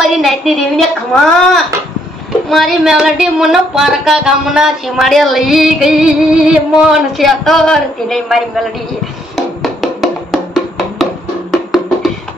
મારી નાઈટની રેવીને ખમા. મારી મેલડી મને પારકા ગામના છીમાડે લઈ ગઈ. મન છે અતર તે નહીં મારી મેલડી.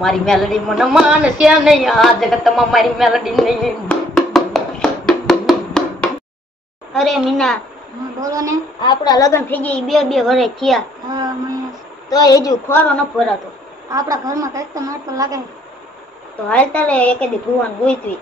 મારી મેલડી મને માન છે નહીં આ જગતમાં મારી મેલડી નહીં. અરે મીના બોલો ને. આપડા લગ્ન થઈ ગયા બે બે વર્ષ થયા. તો હજુ ખોરો ન ભરાતો આપડા ઘરમાં કંઈક તો નડતો લાગે. તો હાલ લે એક દી ભુવાન ગોઈતવી.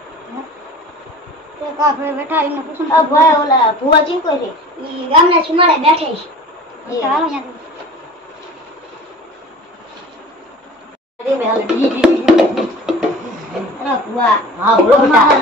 તે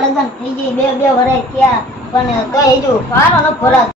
લગ્ન થઈ ગઈ બે બે વરાય થયા. પણ કઈ જો ફારો ન ફરા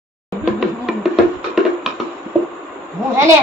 હું? છે ને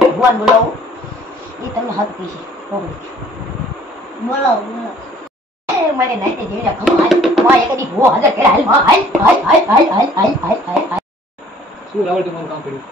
ભગવાન બોલાવું. એ તમને હક પીશે બોલો બોલો એ મારી નાઈટે જેવીને ખમા ખમા એક દી ભૂવો હાજર કરે હાલમાં હાલ હાલ હાલ હાલ હાલ હાલ હાલ હાલ હાલ શું રાવલ તમારું કામ કર્યું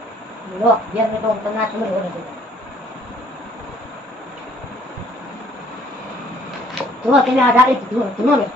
લો બે મિનિટ હું તમને આ સમજ હોને જો તમે આ ડાળી જુઓ જુઓ ને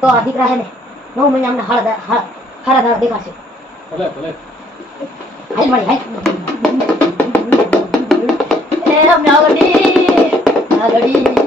તો આ દીકરા છે ને નવ મહિના અમને હાડા હાડા હાડા દાડા દેખાશે ભલે ભલે હાલ મારી હાલ એ મેલડી મેલડી એ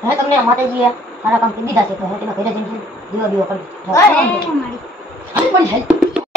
હવે તમને માતાજીએ મારા કામ કરી દીધા છે તો હવે તમે ઘરે જઈને દીવા દીવા કરી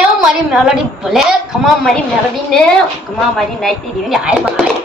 એવું મારી મેલોડી, ભલે ખમા મારી મેલોડી ને ખમા મારી નાઈતી દેવીની હાય પણ હાય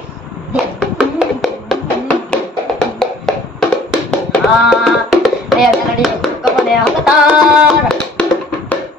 એ મેલોડી હુકમ ને હકતાર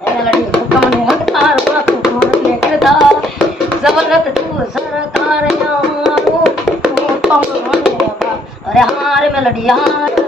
એ અરે હાર મેલોડી, હાર.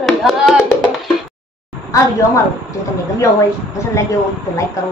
આ વીડિયો અમારો. જો તમને ગમ્યો હોય પસંદ લાગ્યો હોય તો લાઈક કરો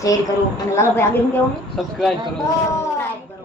શેર કરો અને લાલાભાઈ આગળ શું કહેવાનું? સબસ્ક્રાઇબ કરો.